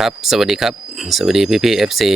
ครับสวัสดีครับ สวัสดีพี่พี่เอฟซี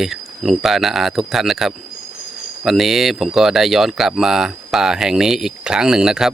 ลุงป้านาอาทุกท่านนะครับ วันนี้ผมก็ได้ย้อนกลับมาป่าแห่งนี้อีกครั้งหนึ่งนะครับ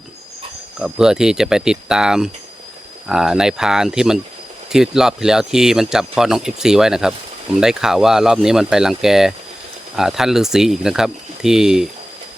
ก็เพื่อที่จะไปติดตามอ่าในพานที่มันที่รอบที่แล้วที่มันจับพ่อน้องเอฟซีไว้นะครับ ผมได้ข่าวว่ารอบนี้มันไปรังแก่ท่านฤาษีอีกนะครับที่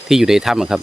ที่อยู่ในถ้ำอะครับ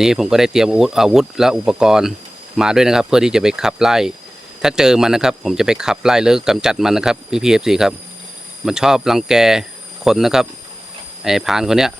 นี้ผมก็ได้เตรียมอาวุธอาวุธและอุปกรณ์มาด้วยนะครับ เพื่อที่จะไปขับไล่ ถ้าเจอมันนะครับ ผมจะไปขับไล่หรือกำจัดมันนะครับพี่พีเอฟซีครับ มันชอบรังแกคนนะครับไอ้พานคนเนี้ย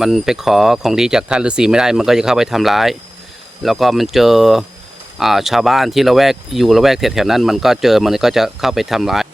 มันไปขอของดีจากท่านฤาษีไม่ได้ มันก็จะเข้าไปทำร้าย แล้วก็มันเจออ่าชาวบ้านที่ละแวกอยู่ละแวกแถวๆนั้น มันก็เจอมันก็จะเข้าไปทำร้าย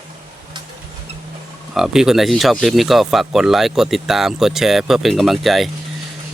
พี่คนไหนที่ชอบคลิปนี้ก็ฝากกดไลค์กดติดตาม กดแชร์ เพื่อเป็นกำลังใจ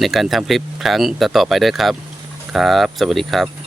ในการทำคลิปครั้งต่อๆไปด้วยครับ ครับ สวัสดีครับ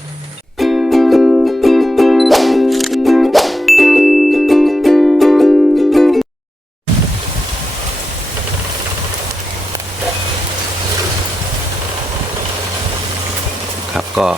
ครับ ก็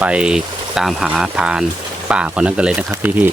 ไปตามหาพานป่าคนนั้นกันเลยนะครับพี่พี่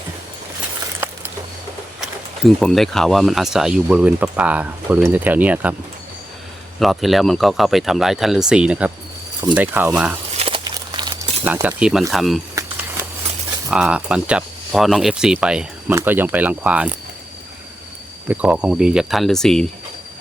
ๆซึ่งผมได้ข่าวว่ามันอาศัยอยู่บริเวณป่าป่าบริเวณแถวๆนี้ครับ รอบที่แล้วมันก็เข้าไปทำร้ายท่านฤาษีนะครับ ผมได้ข่าวมา หลังจากที่มันทำอ่ามันจับพ่อน้องเอฟซีไป มันก็ยังไปรังควานไปขอของดีจากท่านฤาษี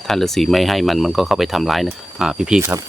ท่านฤาษีไม่ให้มันมันก็เข้าไปทำร้ายนะอ่าพี่ๆครับ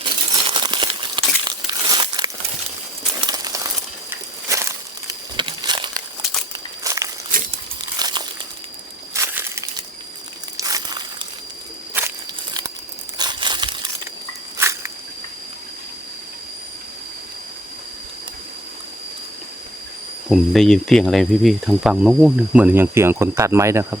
ผมได้ยินเสียงอะไรพี่ๆทางฝั่งนู้นเหมือนอย่างเสียงคนตัดไม้นะครับ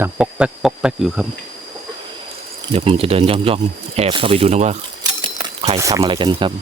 ดังป๊อกแป๊กป๊อกแป๊กอยู่ครับ เดี๋ยวผมจะเดินย่องย่องแอบเข้าไปดูนะว่า ใครทำอะไรกันครับ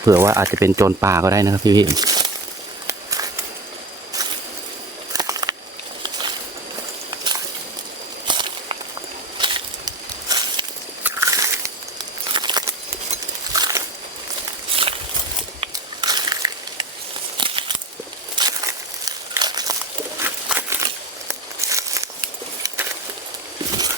เผื่อว่าอาจจะเป็นโจรป่าก็ได้นะครับพี่ๆ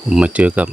ผมมาเจอกับ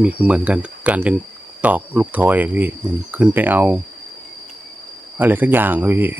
มีเหมือนกันการเป็นตอกลูกทอยอะพี่เหมือนขึ้นไปเอา อะไรสักอย่างอะพี่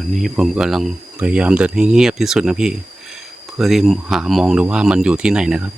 วันนี้ผมกำลังพยายามเดินให้เงียบที่สุดนะพี่ เพื่อที่หามองดูว่ามันอยู่ที่ไหนนะครับ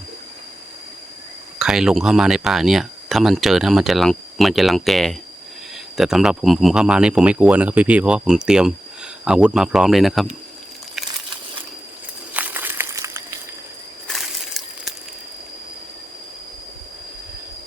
ใครลงเข้ามาในป่าเนี่ย ถ้ามันเจอถ้ามันจะรังมันจะรังแก แต่สำหรับผมผมเข้ามานี่ผมไม่กลัวนะครับพี่ๆเพราะว่าผมเตรียมอาวุธมาพร้อมเลยนะครับ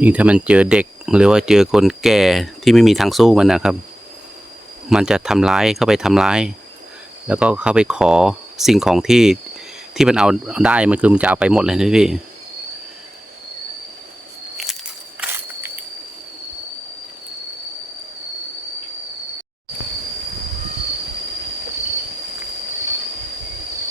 ยิ่งถ้ามันเจอเด็กหรือว่าเจอคนแก่ที่ไม่มีทางสู้มันนะครับ มันจะทำร้ายเข้าไปทำร้าย แล้วก็เข้าไปขอสิ่งของที่ที่มันเอาได้มันคือมันจะเอาไปหมดเลยนะพี่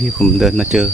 ที่ผมเดินมาเจอ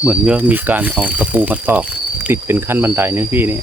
เหมือนว่ามีการเอาตะปูมาตอก ติดเป็นขั้นบันไดนะพี่นี่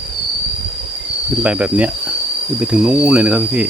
ขึ้นไปแบบเนี้ย ขึ้นไปถึงนู้นเลยนะครับพี่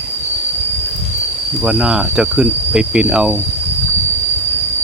พี่ว่าน่าจะขึ้นไปปีนเอา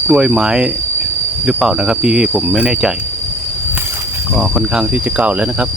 กล้วยไม้หรือเปล่านะครับ พี่ผมไม่แน่ใจ ก็ค่อนข้างที่จะเก่าแล้วนะครับ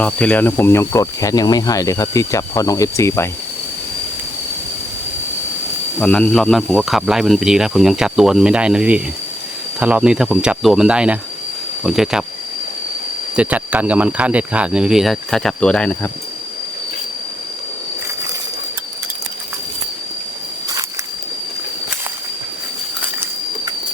รอบที่แล้วเนี่ยผมยังกรดแค้นยังไม่หายเลยครับ ที่จับพ่อน้องเอฟซีไป ตอนนั้นรอบนั้นผมก็ขับไล่มันไปทีแล้วผมยังจับตัวมันไม่ได้นะพี่ ถ้ารอบนี้ถ้าผมจับตัวมันได้นะ ผมจะจับ จะจัดการกับมันขั้นเด็ดขาดนะพี่ถ้าถ้าจับตัวได้นะครับ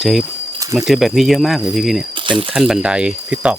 เจอมันเจอแบบนี้เยอะมากเลยพี่พี่เนี่ย เป็นขั้นบันไดที่ตอก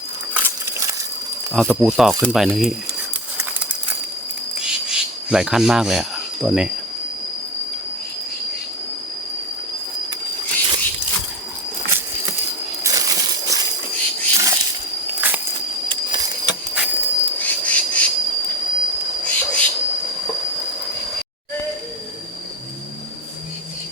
เอาตะปูตอกขึ้นไปนะพี่ หลายขั้นมากเลยอะตัวนี้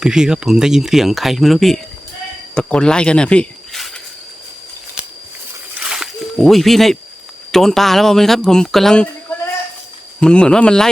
พี่พี่ครับผมได้ยินเสียงใครไม่รู้พี่ ตะโกนไล่กันนะพี่อุ้ยพี่ในโจรป่าแล้วเปล่าไหมครับ ผมกำลัง มันเหมือนว่ามันไล่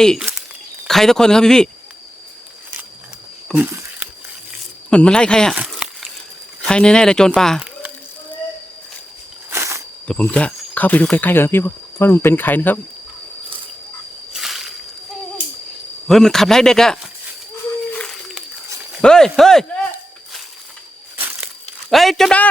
ใครสักคนครับพี่พี่ผมเหมือนมันไล่ใครอะใครแน่ๆเลยโจรป่าเดี๋ยวผมจะเข้าไปดูใกล้ๆกันนะพี่ว่าว่ามันเป็นใครนะครับเฮ้ยมันขับไล่เด็กอะ เฮ้ยเฮ้ยเฮ้ยจบดา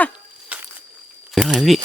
เป็นไงพี่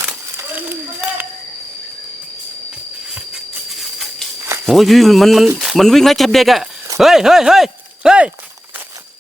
โอ้ยพี่มันมันมันวิ่งไล่จับเด็กอะเฮ้ยเฮ้ยเฮ้ยเฮ้ย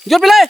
หยุดไปเลย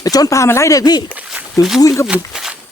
ไอ้โจนป่ามาไล่เด็กพี่เดี๋ยววิ่งกับ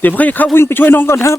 เดี๋ยวเขาจะเข้าวิ่งไปช่วยน้องก่อนครับ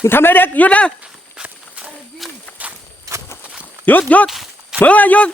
มึงทำอะไรเด็กหยุดนะ หยุดหยุดเมื่อหยุด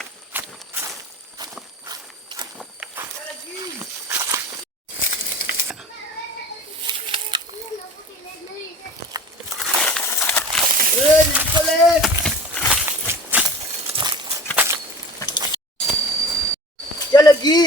Jalagi!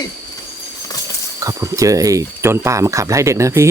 ครับผมเจอไอ้โจรป่ามาขับไล่เด็กนะพี่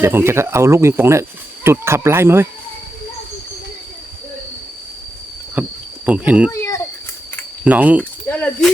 เดี๋ยวผมจะเอาลูกปิงปองเนี่ยจุดขับไล่มาไว้ยครับ ผมเห็น น้อง Jalebi.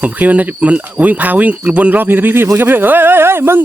ผมคิดว่าน่าจะมันวิ่งพาวิ่งวนรอบนี้นะพี่พี่ผมคิดว่าเฮ้ยเฮ้ยเฮ้ยมึง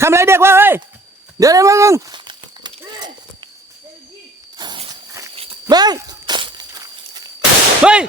ทำอะไรเด็กวะเฮ้ยเดี๋ยวเดี๋ยวมึงมึงเฮ้ยเฮ้ย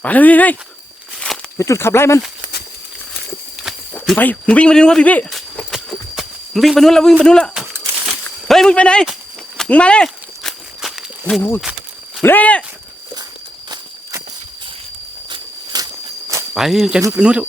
ไปเลยพี่พี่ไปจุดขับไล่มันมันไปมันวิ่งไปนู่นวะพี่พี่มันวิ่งไปนู่นแล้ววิ่งไปนู่นแล้วเฮ้ยมึงไปไหนมึงมาเลยโอ้โหเลยเนี่ยไปจะนู้นไปนู้นแล้ว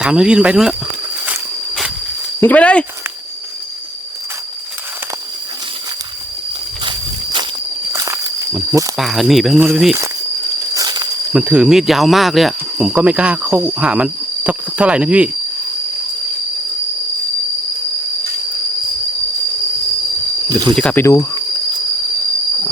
ตามเลยพี่ไปนู้นแล้วมึงจะไปไหนมันมุดป่าหนีไปทางนู้นเลยพี่ มันถือมีดยาวมากเลยอะผมก็ไม่กล้าเข้าหามันเท่าไหร่นะพี่ เดี๋ยวผมจะกลับไปดู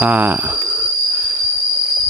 อ่า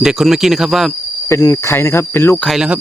เด็กคนเมื่อกี้นะครับ ว่าเป็นใครนะครับ เป็นลูกใครแล้วครับ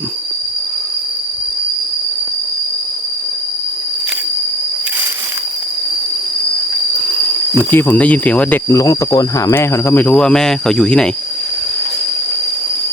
เมื่อกี้ผมได้ยินเสียงว่าเด็กร้องตะโกนหาแม่เขานะครับ ไม่รู้ว่าแม่เขาอยู่ที่ไหน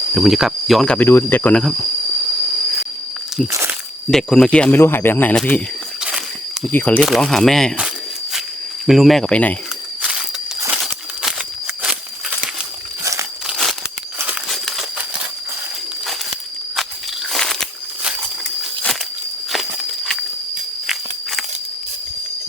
เดี๋ยวผมจะกลับย้อนกลับไปดูเด็กก่อนนะครับ เด็กคนเมื่อกี้ไม่รู้หายไปทางไหนนะพี่ เมื่อกี้เขาเรียกร้องหาแม่ ไม่รู้แม่เขาไปไหน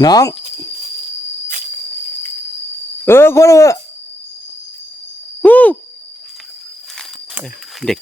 น้อง เออคนละวู้เอ้ยเด็ก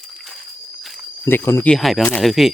เด็กคนเมื่อกี้หายไปทางไหนเลยพี่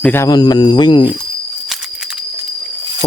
ไม่ทราบมันมันวิ่ง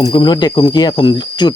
ผมก็ไม่รู้เด็กคนเมื่อกี้ผมจุด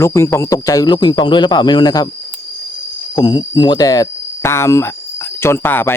ลูกปิงปองตกใจลูกปิงปองด้วยหรือเปล่าไม่รู้นะครับ ผมมัวแต่ตามจรป่าไป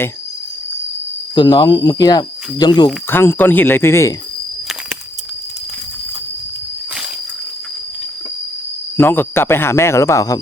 ส่วนน้องเมื่อกี้นะยังอยู่ข้างก้อนหินเลยพี่พี่น้องก็กลับไปหาแม่เขาหรือเปล่าครับ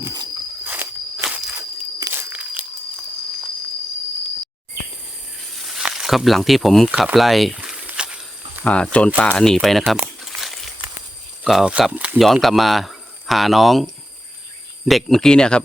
ครับหลังที่ผมขับไล่โจรป่าหนีไปนะครับ ก็กลับย้อนกลับมาหาน้องเด็กเมื่อกี้เนี่ยครับ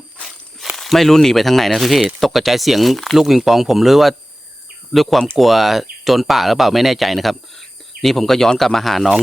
ไม่รู้หนีไปทางไหนนะพี่พี่ตกกระจายเสียงลูกวิงปอง ผมหรือว่าด้วยความกลัวโจรป่าหรือเปล่าไม่แน่ใจนะครับ นี่ผมก็ย้อนกลับมาหาน้อง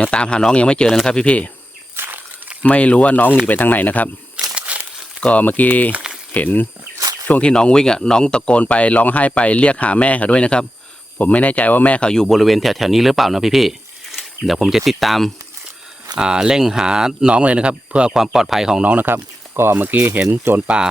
ยังตามหาน้องยังไม่เจอเลยนะครับ พี่พี่ไม่รู้ว่าน้องหนีไปทางไหนนะครับ ก็เมื่อกี้เห็นช่วงที่น้องวิ่งอะน้องตะโกนไปร้องไห้ไปเรียกหาแม่เขาด้วยนะครับ ผมไม่แน่ใจว่าแม่เขาอยู่บริเวณแถวๆนี้หรือเปล่านะพี่พี่ๆ เดี๋ยวผมจะติดตามาเร่งหาน้องเลยนะครับ เพื่อความปลอดภัยของน้องนะครับ ก็เมื่อกี้เห็นโจรป่า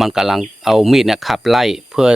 มันกำลังเอามีดเนี่ยขับไล่เพื่อ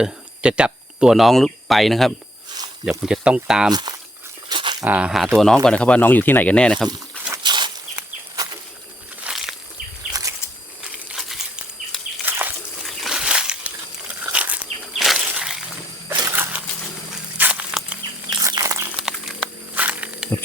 จะจับตัวน้องไปนะครับ เดี๋ยวผมจะต้องตามาหาตัวน้องก่อนนะครับ ว่าน้องอยู่ที่ไหนกันแน่นะครับ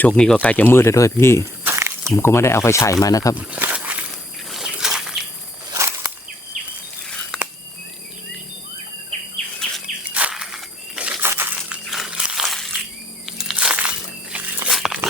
ช่วงนี้ก็ใกล้จะมืดแล้วด้วยพี่ ผมก็ไม่ได้เอาไฟฉายมานะครับ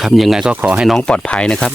ครับยังไงก็ขอให้น้องปลอดภัยนะครับ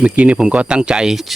เมื่อกี้นี่ผมก็ตั้งใจ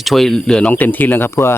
ช่วยเหลือน้องเต็มที่แล้วครับ เพื่อ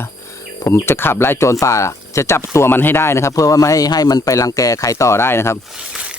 ผมจะขับไล่โจรป่า จะจับตัวมันให้ได้นะครับ เพื่อว่าไม่ให้ให้มันไปรังแกใครต่อได้นะครับ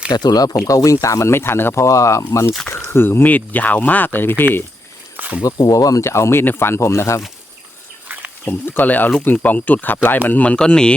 แต่สุดแล้วผมก็วิ่งตามมันไม่ทันนะครับ เพราะว่ามันถือมีดยาวมากเลยพี่พี่ผมก็กลัวว่ามันจะเอามีดในฟันผมนะครับ ผมก็เลยเอาลูกปิงปองจุดขับไล่มันมันก็หนี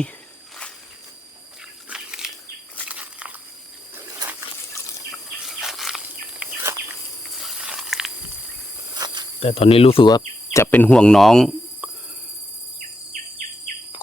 แต่ตอนนี้รู้สึกว่าจะเป็นห่วงน้อง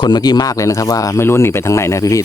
คนเมื่อกี้มากเลยนะครับ ว่าไม่รู้หนีไปทางไหนนะพี่พี่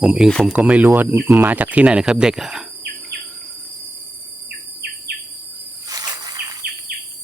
ผมเองผมก็ไม่รู้ว่ามาจากที่ไหนนะครับ เด็ก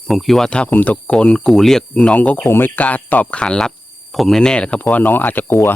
ผมคิดว่าถ้าผมตะโกนกู่เรียก น้องก็คงไม่กล้าตอบขานรับ ผมแน่ๆเลยครับเพราะว่าน้องอาจจะกลัว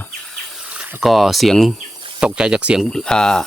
แล้วก็เสียงตกใจจากเสียงอ่า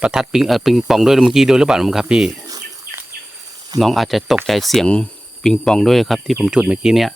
ประทัดปิงปิงปองด้วยเมื่อกี้ด้วยหรือเปล่าครับพี่ น้องอาจจะตกใจเสียงปิงปองด้วยครับ ที่ผมจุดเมื่อกี้เนี่ย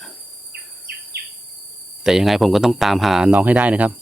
แต่ยังไงผมก็ต้องตามหาน้องให้ได้นะครับ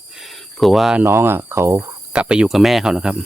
เผื่อว่าน้องอะ เขากลับไปอยู่กับแม่เขานะครับ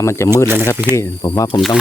ว่ามันจะมืดแล้วนะครับพี่พี่ๆผมว่าผมต้อง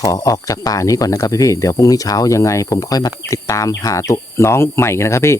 ขอออกจากป่านี้ก่อนนะครับพี่พี่ๆเดี๋ยวพรุ่งนี้เช้ายังไง ผมค่อยมาติดตามหาตัวน้องใหม่กันนะครับพี่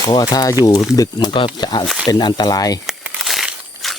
เพราะว่าถ้าอยู่ดึกมันก็จะเป็นอันตราย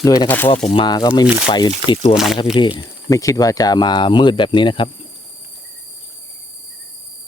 ด้วยนะครับ เพราะว่าผมมาก็ไม่มีไฟติดตัวมานะครับพี่พี่ๆไม่คิดว่าจะมามืดแบบนี้นะครับ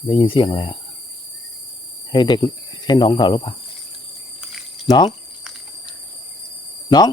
ได้ยินเสียงอะไรอะให้เด็กใช่น้องเขาหรือเปล่าน้อง น้อง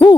อู้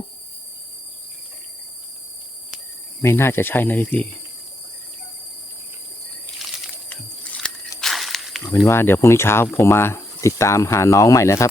ไม่น่าจะใช่นะพี่พี่เอาเป็นว่าเดี๋ยวพรุ่งนี้เช้าผมมาติดตามหาน้องใหม่นะครับ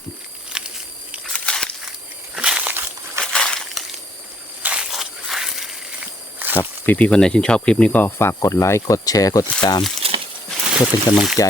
ครับพี่ๆคนไหนที่นชอบคลิปนี้ก็ฝากกดไลค์ กดแชร์ กดติดตาม เพื่อเป็นกำลังใจ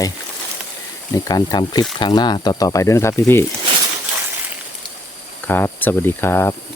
ในการทำคลิปครั้งหน้าต่อๆไปด้วยนะครับพี่ๆครับ สวัสดีครับ